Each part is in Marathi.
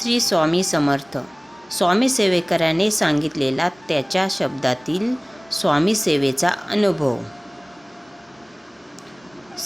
श्री स्वामी समर्थ. स्वामी सेवेकराने सांगितलेला त्याच्या शब्दातील स्वामी सेवेचा अनुभव.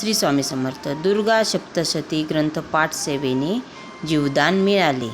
श्री स्वामी समर्थ दुर्गा सप्तशती ग्रंथपाठ सेवेने जीवदान मिळाले.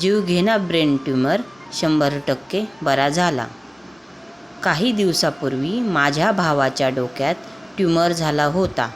जीवघेणा ब्रेन ट्यूमर शंभर टक्के बरा झाला. काही दिवसापूर्वी माझ्या भावाच्या डोक्यात ट्युमर झाला होता.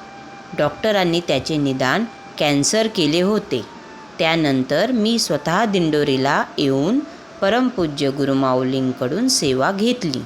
डॉक्टरांनी त्याचे निदान कॅन्सर केले होते. त्यानंतर मी स्वतः दिंडोरीला येऊन परमपूज्य गुरुमाऊलींकडून सेवा घेतली.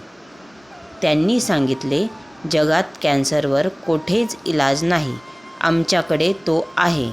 त्यांनी सांगितले जगात कॅन्सरवर कोठेच इलाज नाही आमच्याकडे तो आहे.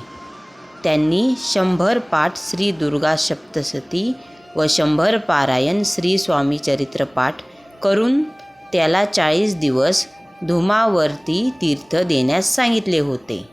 त्यांनी शंभर पाठ श्री दुर्गा सप्तसती व शंभर पारायण श्री स्वामी चरित्र पाठ करून त्याला चाळीस दिवस धुमावरती तीर्थ देण्यास सांगितले होते.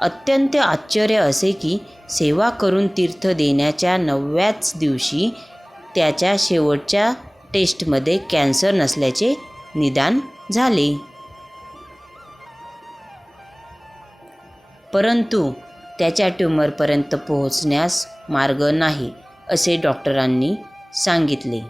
अत्यंत आश्चर्य असे की सेवा करून तीर्थ देण्याच्या नवव्याच दिवशी त्याच्या शेवटच्या टेस्टमध्ये कॅन्सर नसल्याचे निदान झाले. परंतु त्याच्या ट्यूमरपर्यंत पोहोचण्यास मार्ग नाही असे डॉक्टरांनी सांगितले.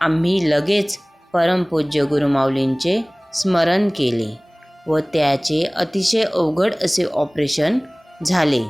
आम्ही लगेच परमपूज्य गुरुमाऊलींचे स्मरण केले. व त्याचे अतिशय अवघड असे ऑपरेशन झाले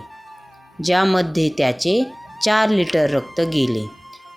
ज्यामध्ये त्याचे चार लिटर रक्त गेले.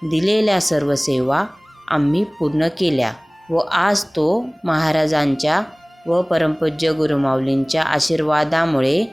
दिलेल्या सर्व सेवा आम्ही पूर्ण केल्या व आज तो महाराजांच्या व परमपूज्य गुरुमाऊलींच्या आशीर्वादामुळे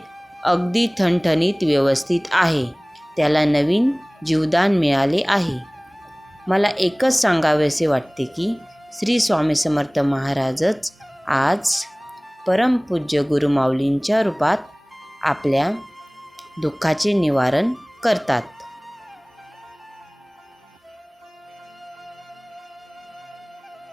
अगदी ठणठणीत व्यवस्थित आहे. त्याला नवीन जीवदान मिळाले आहे. मला एकच सांगावेसे वाटते की श्री स्वामी समर्थ महाराजच आज परमपूज्य गुरुमाऊलींच्या रूपात आपल्या दुःखाचे निवारण करतात.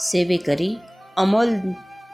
सेवेकरी अमोल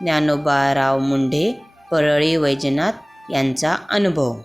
ज्ञानोबाराव मुंढे परळी वैजनाथ यांचा अनुभव.